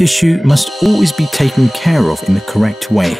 tissue must always be taken care of in the correct way,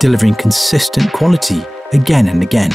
delivering consistent quality again and again,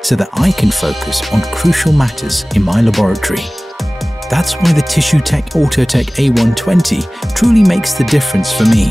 so that I can focus on crucial matters in my laboratory. That's why the Tissue Tech AutoTEC A120 truly makes the difference for me.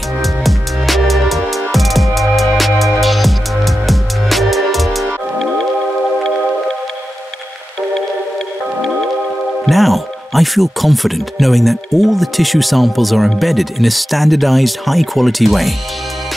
Now, I feel confident knowing that all the tissue samples are embedded in a standardized high-quality way.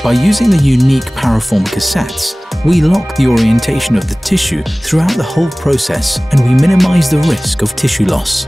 By using the unique Paraform cassettes, we lock the orientation of the tissue throughout the whole process and we minimize the risk of tissue loss.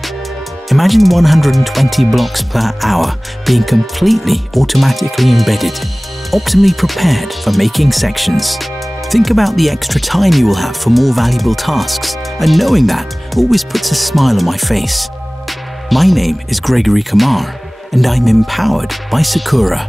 Imagine 120 blocks per hour being completely automatically embedded, optimally prepared for making sections. Think about the extra time you will have for more valuable tasks, and knowing that always puts a smile on my face. My name is Gregory Kamar, and I'm empowered by Sakura.